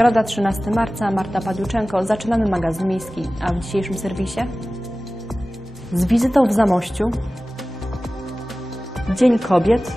Środa 13 marca, Marta Padiuczenko, zaczynamy magazyn miejski, a w dzisiejszym serwisie z wizytą w Zamościu, Dzień Kobiet,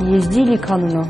jeździli konno.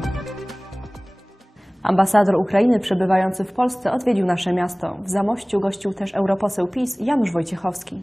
Ambasador Ukrainy przebywający w Polsce odwiedził nasze miasto. W Zamościu gościł też europoseł PiS Janusz Wojciechowski.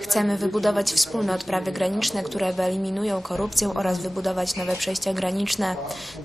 Chcemy wybudować wspólne odprawy graniczne, które wyeliminują korupcję oraz wybudować nowe przejścia graniczne.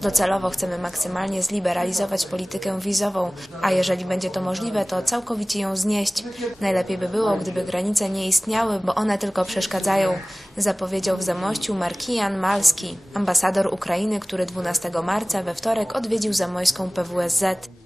Docelowo chcemy maksymalnie zliberalizować politykę wizową, a jeżeli będzie to możliwe, to całkowicie ją znieść. Najlepiej by było, gdyby granice nie istniały, bo one tylko przeszkadzają, zapowiedział w Zamościu Markijan Malski, ambasador Ukrainy, który 12 marca we wtorek odwiedził zamojską PWSZ.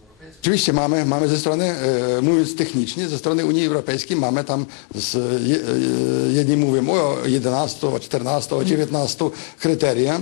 Oczywiście mamy, mamy ze strony, e, mówiąc technicznie, ze strony Unii Europejskiej mamy tam, z, je, e, jedni mówią o 11, o 14, o 19 kryteria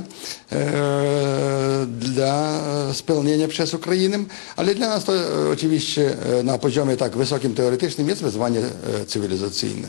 e, dla spełnienia przez Ukrainę, ale dla nas to e, oczywiście e, na poziomie tak wysokim teoretycznym jest wyzwanie e, cywilizacyjne.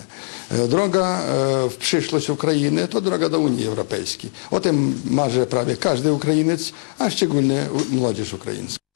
E, Droga e, w przyszłość Ukrainy to droga do Unii Europejskiej. O tym marzy prawie każdy Ukrainiec, a szczególnie młodzież ukraińska.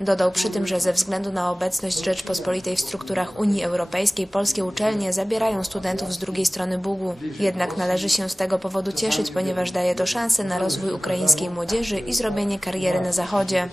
Dodał przy tym, że ze względu na obecność Rzeczpospolitej w strukturach Unii Europejskiej polskie uczelnie zabierają studentów z drugiej strony Bugu. Jednak należy się z tego powodu cieszyć, ponieważ daje to szansę na rozwój ukraińskiej młodzieży i zrobienie kariery na Zachodzie.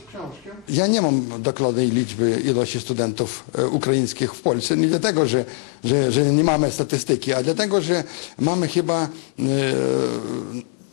Ja nie mam dokładnej liczby ilości studentów e, ukraińskich w Polsce, nie dlatego, że, że, że nie mamy statystyki, a dlatego, że mamy chyba, e,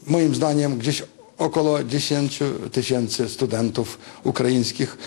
moim zdaniem, gdzieś około 10 tysięcy studentów ukraińskich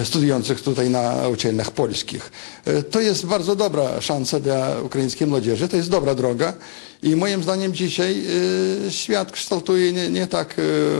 e, studiujących tutaj na uczelniach polskich. E, To jest bardzo dobra szansa dla ukraińskiej młodzieży, to jest dobra droga i moim zdaniem dzisiaj e, świat kształtuje nie, nie tak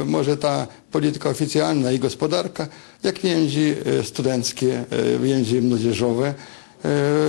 może ta polityka oficjalna i gospodarka, jak więzi studenckie, więzi młodzieżowe,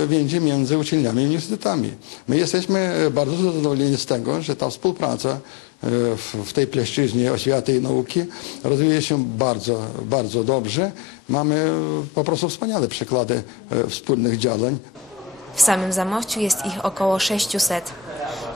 więzi między uczelniami i uniwersytetami. My jesteśmy bardzo zadowoleni z tego, że ta współpraca w, tej płaszczyźnie oświaty i nauki rozwija się bardzo, bardzo dobrze. Mamy e, po prostu wspaniałe przykłady e, wspólnych działań. W samym Zamościu jest ich około 600.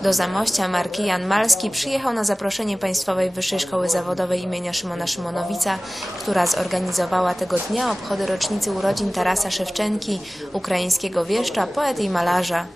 Do Zamościa Markijan Malski przyjechał na zaproszenie Państwowej Wyższej Szkoły Zawodowej imienia Szymona Szymonowica, która zorganizowała tego dnia obchody rocznicy urodzin Tarasa Szewczenki, ukraińskiego wieszcza, poety i malarza.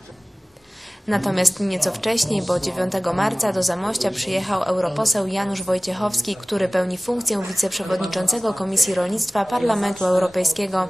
Natomiast nieco wcześniej, bo 9 marca do Zamościa przyjechał europoseł Janusz Wojciechowski, który pełni funkcję wiceprzewodniczącego Komisji Rolnictwa Parlamentu Europejskiego.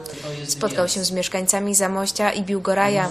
Spotkał się z mieszkańcami Zamościa i Biłgoraja.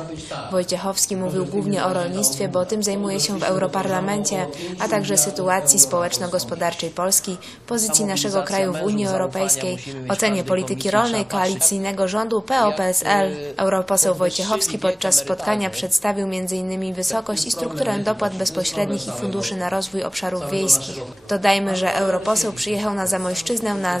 Wojciechowski mówił głównie o rolnictwie, bo tym zajmuje się w Europarlamencie, a także sytuacji społeczno-gospodarczej Polski, pozycji naszego kraju w Unii Europejskiej, ocenie polityki rolnej koalicyjnego rządu PO-PSL. Europoseł Wojciechowski podczas spotkania przedstawił m.in. wysokość i strukturę dopłat bezpośrednich i funduszy na rozwój obszarów wiejskich. Dodajmy, że europoseł przyjechał na Zamojszczyznę na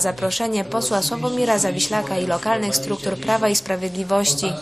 zaproszenie posła Sławomira Zawiślaka i lokalnych struktur Prawa i Sprawiedliwości.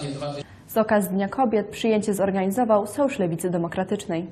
Z okazji Dnia Kobiet przyjęcie zorganizował Sojusz Lewicy Demokratycznej.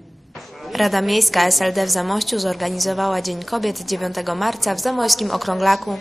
Rada Miejska SLD w Zamościu zorganizowała Dzień Kobiet 9 marca w Zamojskim Okrąglaku.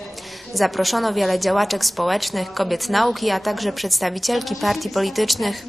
Zaproszono wiele działaczek społecznych, kobiet nauki, a także przedstawicielki partii politycznych.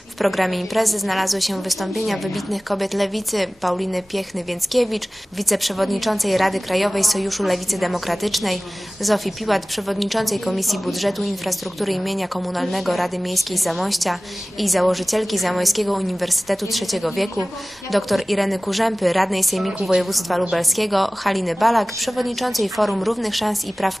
Programie imprezy znalazły się wystąpienia wybitnych kobiet lewicy Pauliny Piechny-Więckiewicz, wiceprzewodniczącej Rady Krajowej Sojuszu Lewicy Demokratycznej, Zofii Piłat, przewodniczącej Komisji Budżetu Infrastruktury imienia Komunalnego Rady Miejskiej Zamościa i założycielki Zamojskiego Uniwersytetu Trzeciego Wieku, dr Ireny Kurzępy, radnej Sejmiku Województwa Lubelskiego, Haliny Balak, przewodniczącej Forum Równych Szans i Praw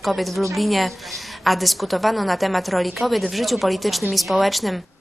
Kobiet w Lublinie, a dyskutowano na temat roli kobiet w życiu politycznym i społecznym.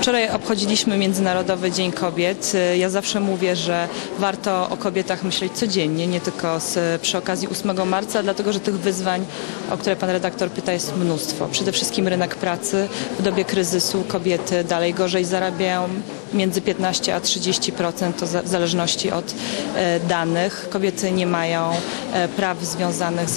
Wczoraj obchodziliśmy Międzynarodowy Dzień Kobiet. Ja zawsze mówię, że warto o kobietach myśleć codziennie, nie tylko z, przy okazji 8 marca, dlatego że tych wyzwań, o które pan redaktor pyta, jest mnóstwo. Przede wszystkim rynek pracy. W dobie kryzysu kobiety dalej gorzej zarabiają między 15 a 30%, to w zależności od e, danych. Kobiety nie mają e, praw związanych z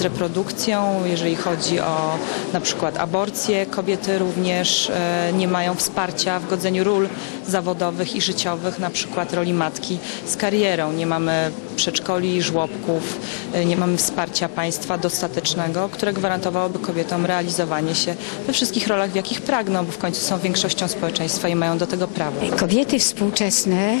reprodukcją, jeżeli chodzi o na przykład aborcję. Kobiety również e, nie mają wsparcia w godzeniu ról zawodowych i życiowych, na przykład roli matki z karierą. Nie mamy przedszkoli, żłobków, e, nie mamy wsparcia państwa dostatecznego, które gwarantowałoby kobietom realizowanie się we wszystkich rolach, w jakich pragną, bo w końcu są większością społeczeństwa i mają do tego prawo. Kobiety współczesne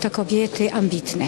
to kobiety ambitne.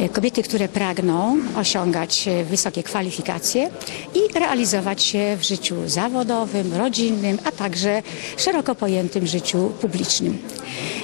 E, Kobiety, które pragną osiągać e, wysokie kwalifikacje i realizować się w życiu zawodowym, rodzinnym, a także szeroko pojętym życiu publicznym.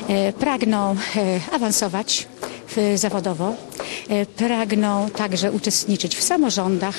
E, Pragną e, awansować zawodowo, e, pragną także uczestniczyć w samorządach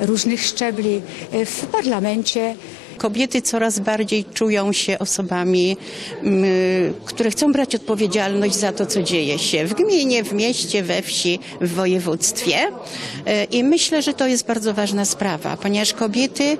różnych szczebli, e, w parlamencie, Kobiety coraz bardziej czują się osobami, które chcą brać odpowiedzialność za to, co dzieje się w gminie, w mieście, we wsi, w województwie. E, I myślę, że to jest bardzo ważna sprawa, ponieważ kobiety e,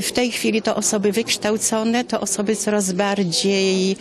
w tej chwili to osoby wykształcone, to osoby coraz bardziej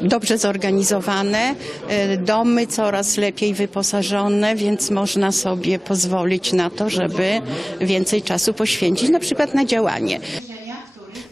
dobrze zorganizowane, e, domy coraz lepiej wyposażone, więc można sobie pozwolić na to, żeby więcej czasu poświęcić na przykład na działanie.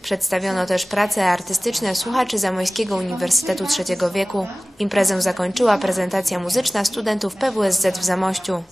Przedstawiono też prace artystyczne słuchaczy Zamojskiego Uniwersytetu Trzeciego Wieku. Imprezę zakończyła prezentacja muzyczna studentów PWSZ w Zamościu.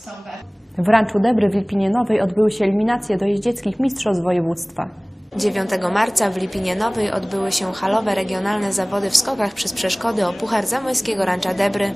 W Ranczu Debry w Lipinie Nowej odbyły się eliminacje do jeździeckich mistrzostw województwa. 9 marca w Lipinie Nowej odbyły się halowe regionalne zawody w skokach przez przeszkody o Puchar Zamojskiego Rancza Debry.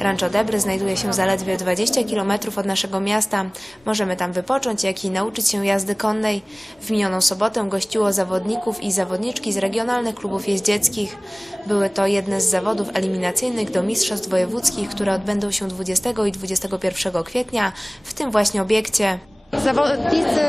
Rancho Debry znajduje się zaledwie 20 km od naszego miasta. Możemy tam wypocząć, jak i nauczyć się jazdy konnej. W minioną sobotę gościło zawodników i zawodniczki z regionalnych klubów jeździeckich. Były to jedne z zawodów eliminacyjnych do Mistrzostw Wojewódzkich, które odbędą się 20 i 21 kwietnia w tym właśnie obiekcie. Zawodnicy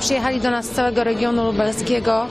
przyjechali do nas z całego regionu lubelskiego.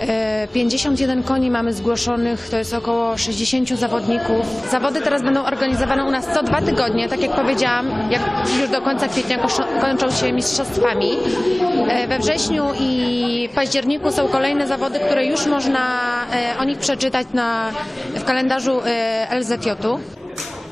E, 51 koni mamy zgłoszonych, to jest około 60 zawodników. Zawody teraz będą organizowane u nas co dwa tygodnie, tak jak powiedziałam, jak już do końca kwietnia kończą się mistrzostwami. E, We wrześniu i październiku są kolejne zawody, które już można e, o nich przeczytać na, w kalendarzu e, LZJ-u.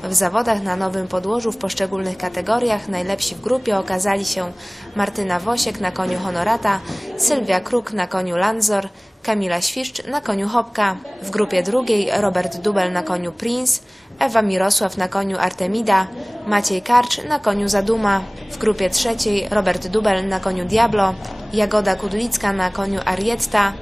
W zawodach na nowym podłożu w poszczególnych kategoriach najlepsi w grupie okazali się Martyna Wosiek na koniu Honorata, Sylwia Kruk na koniu Lanzor, Kamila Świszcz na koniu Hopka. W grupie drugiej Robert Dubel na koniu Prince, Ewa Mirosław na koniu Artemida, Maciej Karcz na koniu Zaduma. W grupie trzeciej Robert Dubel na koniu Diablo, Jagoda Kudlicka na koniu Arietta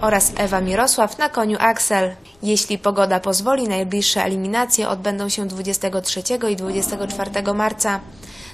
oraz Ewa Mirosław na koniu Axel. Jeśli pogoda pozwoli, najbliższe eliminacje odbędą się 23 i 24 marca.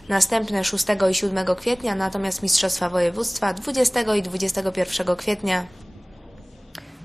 Następne 6 i 7 kwietnia, natomiast Mistrzostwa Województwa 20 i 21 kwietnia.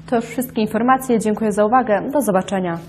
To już wszystkie informacje. Dziękuję za uwagę. Do zobaczenia.